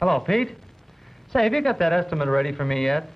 Hello, Pete. Say, have you got that estimate ready for me yet?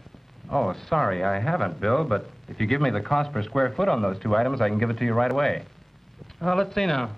Oh, sorry, I haven't, Bill, but if you give me the cost per square foot on those two items, I can give it to you right away. Well, let's see now.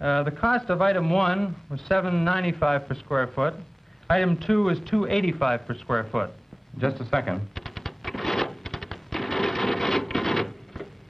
Uh, the cost of item one was seven ninety-five per square foot. Item two is two eighty-five per square foot. Just a second.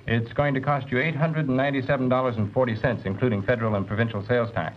It's going to cost you $897.40, including federal and provincial sales tax.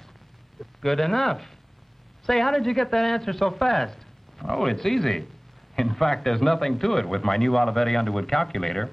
Good enough. Say, how did you get that answer so fast? Oh, it's easy. In fact, there's nothing to it with my new Olivetti Underwood calculator.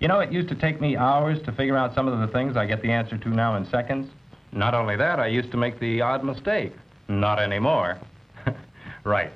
You know, it used to take me hours to figure out some of the things I get the answer to now in seconds. Not only that, I used to make the odd mistake. Not anymore. right.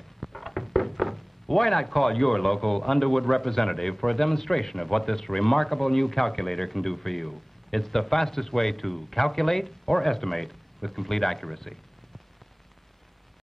Why not call your local Underwood representative for a demonstration of what this remarkable new calculator can do for you? It's the fastest way to calculate or estimate with complete accuracy.